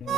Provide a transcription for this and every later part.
ตกต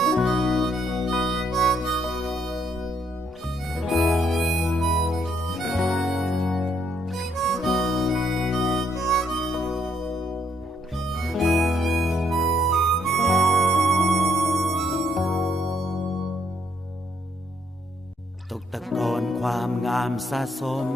ะกอนความงามสะสม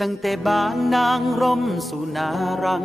ตั้งแต่บางนางร่มสุนารัง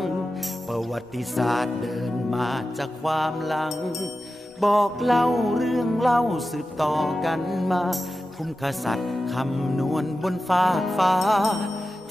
ประวัติศาสตร์เดินมาจากความหลัง บอกเล่าเรื่องเล่าสืบต่อกันมาคุ้มขสัตว์คำนวณบนฟากฟ้า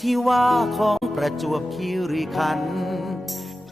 ที่ว่าของประจวบคีรีขันธ์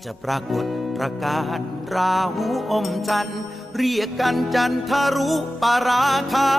จะปรากฏประการราหูอมจันทร์เรียกกันจันทรุปราคา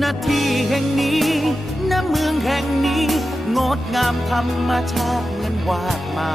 นาที่แห่งนี้ณเมืองแห่งนี้ งดงามธรรมชาติเงินวาดมา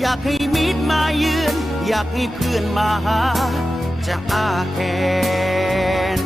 อยากให้มิตรมาเยือน อยากให้เพื่อนมาหา จะอาแขน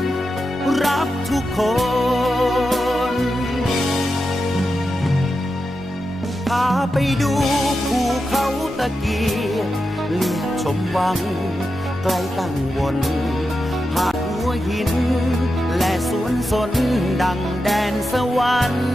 รับทุกคนพาไปดูภูเขาตะเกียบเลียบชมวังไกลตั้งวนหาดหัวหิน และสวนสนดังแดนสวรรค์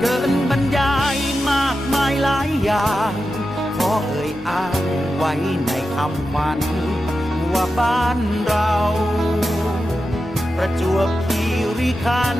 เกินบรรยายมากมายหลายอย่าง เอ่ยอ้างไว้ในคำวันว่าบ้านเรา ประจวบคีรีขัน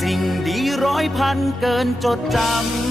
สิ่งดีร้อยพันเกินจดจำ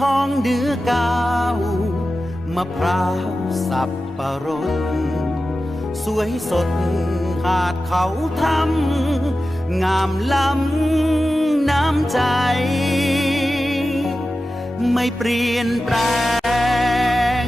ทองเดือกาวมะพร้าวสับปะรด สวยสดหาดเขาทำงามล้ำน้ำใจ ไม่เปลี่ยนแปลง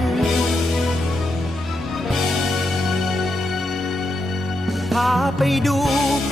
พาไปดู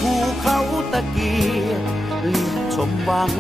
ภูเขาตะเกียบเลียบชมวัง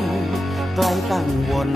ไกลตั้งวน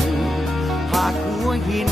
หาดหัวหิน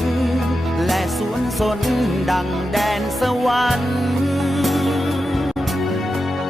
และสวนสนดังแดนสวรรค์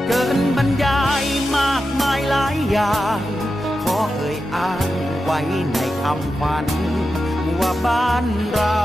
เกินบรรยายมากมายหลายอย่าง ขอเอ่ยอ้างไว้ในคำขวัญว่าบ้านเรา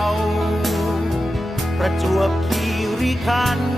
ประจวบคีรีขันธ์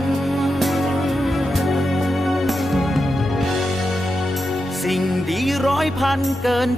สิ่งดีร้อยพันเกิน